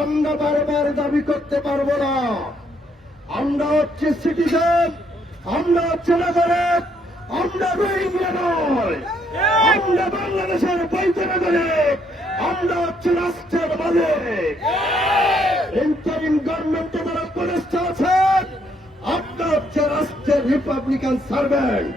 আমরা বারবার দাবি করতে পারব না। আমরা হচ্ছে সিটিজেন আমরা হচ্ছে নাগরিক, আমরা আমরা বাংলাদেশের বৈধ নাগরিক, আমরা হচ্ছে রাষ্ট্রের মালিক। ইন্টারিম গভর্নমেন্টে যারা উপদেষ্টা আছেন, আপনার হচ্ছে রাষ্ট্রের রিপাবলিকান সার্ভেন্ট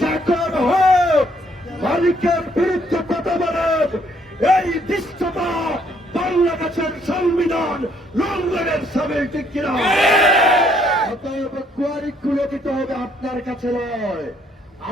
চাকর হোক মালিকের এই দৃশ্যটা বাংলাদেশের সংবিধান লঙ্ঘনের সামিল ঠিক কিনা? অতএব কুয়ারি খুলে হবে আপনার কাছে নয়।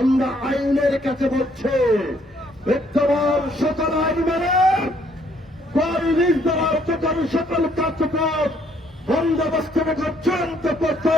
আমরা আইনের কাছে বলছি, বিদ্যমান সকল আইন মেনে কুয়ারি দেওয়ার সকল সকল কার্যক্রম বন্দোবস্তের চূড়ান্ত করতে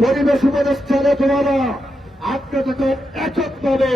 পরিবেশ উপদেষ্টা তোমারা আপনি যখন এককভাবে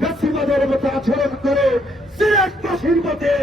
বেশিবাদের মতো আচরণ করে সিলেটবাসীর মধ্যে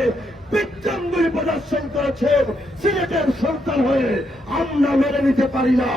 বিজ্ঞাঙ্গুলি প্রদর্শন করেছেন সিলেটের সন্তান হয়ে আমরা মেনে নিতে পারি না।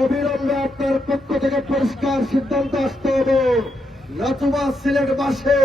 অবিলম্বে আপনার পক্ষ থেকে পরিষ্কার সিদ্ধান্ত আসতে হবে। নতুবা সিলেট বাসে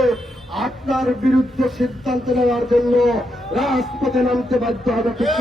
আপনার বিরুদ্ধে সিদ্ধান্ত নেওয়ার জন্য রাজপথে নামতে বাধ্য হবে, ঠিক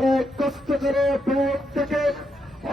অনেক কষ্ট করে ব্যাংক থেকে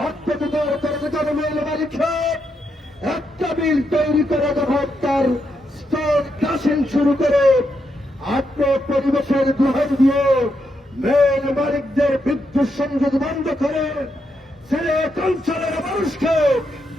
অর্থ জোগাড় করে জোগাড় একটা বিল তৈরি করে যখন তার স্টোর কাশিং শুরু করে। আপনি পরিবেশের গ্রহণ দিয়ে মেল মালিকদের বিদ্যুৎ সংযোগ বন্ধ করে। সিলেট অঞ্চলের মানুষকে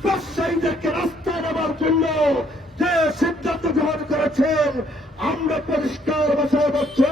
ব্যবসায়ীদেরকে রাস্তায় নেবার জন্য যে সিদ্ধান্ত গ্রহণ করেছেন, আমরা পরিষ্কার ভাষায় বলছি,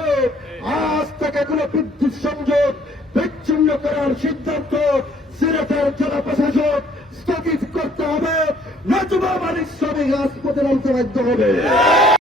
আজ থেকে কোনো বিদ্যুৎ সংযোগ বিচ্ছিন্ন করার সিদ্ধান্ত সিলেটের জেলা প্রশাসক স্থগিত করতে হবে। নতুবা মালিক শ্রমিক রাজপথে হবে।